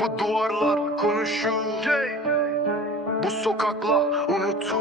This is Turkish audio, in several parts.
Bu duvarlar konuşuyor Bu sokakla unut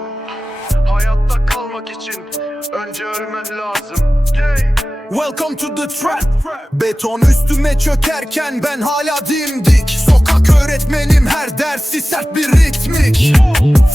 Hayatta kalmak için Önce ölmen lazım. Welcome to the trap. Beton üstüme çökerken ben hala dimdik. Sokak öğretmenim her dersi sert bir ritmik.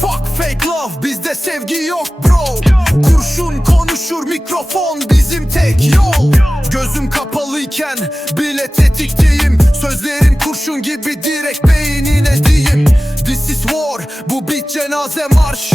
Fuck fake love bizde sevgi yok bro. Kurşun konuşur mikrofon bizim tek yol. Gözüm kapalıyken bile tetikteyim. Sözlerim kurşun gibi direkt beynine diyeyim This is war bu bir cenaze marşı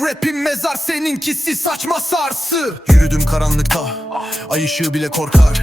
Benim rapim mezar seninkisi saçma sarsı Yürüdüm karanlıkta ay ışığı bile korkar.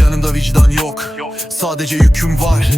Yanımda vicdan yok sadece yüküm var.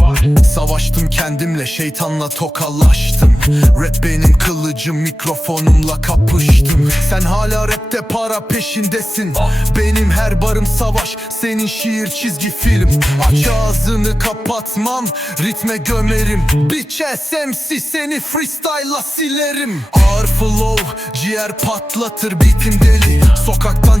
Savaştım kendimle şeytanla tokalaştım. Rap benim kılıcım mikrofonumla kapıştım. Sen hala rapte para peşindesin. Benim her barım savaş senin şiir çizgi film. Aç ağzını kapatmam ritme gömerim. Bitch SMC seni freestyle'la silerim. Ağır flow ciğer patlatır beatim deli. Sokaktan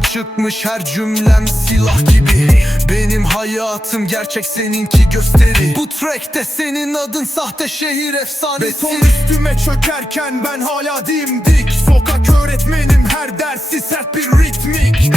çıkmış her cümlem silah gibi. Benim hayatım gerçek seninki gösteri. Bu trackte senin adın sahte şehir efsanesi. Beton üstüme çökerken ben hala dimdik. Sokak öğretmenim her dersi sert bir ritmik.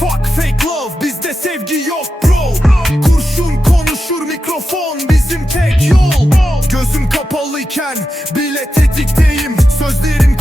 Fuck fake love bizde sevgi yok bro. Kurşun konuşur mikrofon bizim tek yol. Gözüm kapalıyken bile tetikteyim. Sözlerim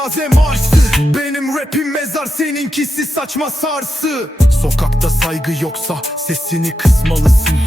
cenaze marşı Benim rapim mezar seninkisi saçma sarsı. Sokakta saygı yoksa sesini kısmalısın.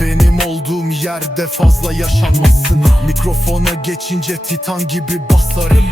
Benim olduğum yerde fazla yaşanmasın. Mikrofona geçince titan gibi basarım.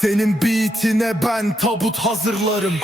Senin beatine ben tabut hazırlarım.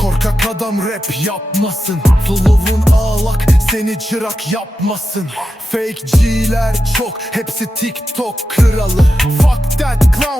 Korkak adam rap yapmasın. Flow'un ağlak seni çırak yapmasın. Fake G'ler çok hepsi TikTok kralı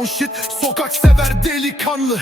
Shit sokak sever delikanlı.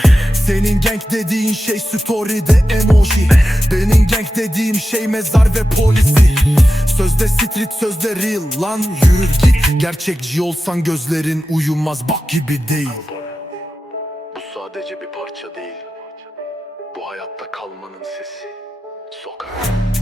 Senin gang dediğin şey story'de emoji. Benim gang dediğim şey mezar ve polisi. Sözde street sözde real lan yürür git. Gerçekçi olsan gözlerin uyumaz bak gibi değil. Bu sadece bir parça değil. Bu hayatta kalmanın sesi. Sokak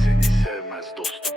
seni sevmez dostum.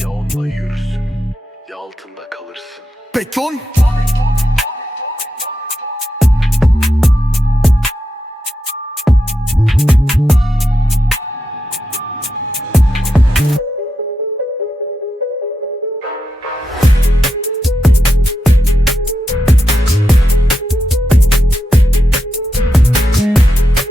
Ya onunla yürürsün Ya altında kalırsın. Beton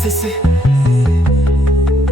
sesi.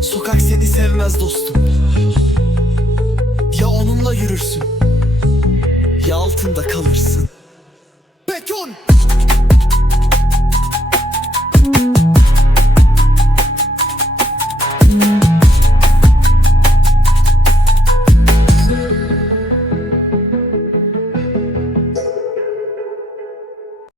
Sokak seni sevmez dostum. Ya onunla yürürsün Ya altında kalırsın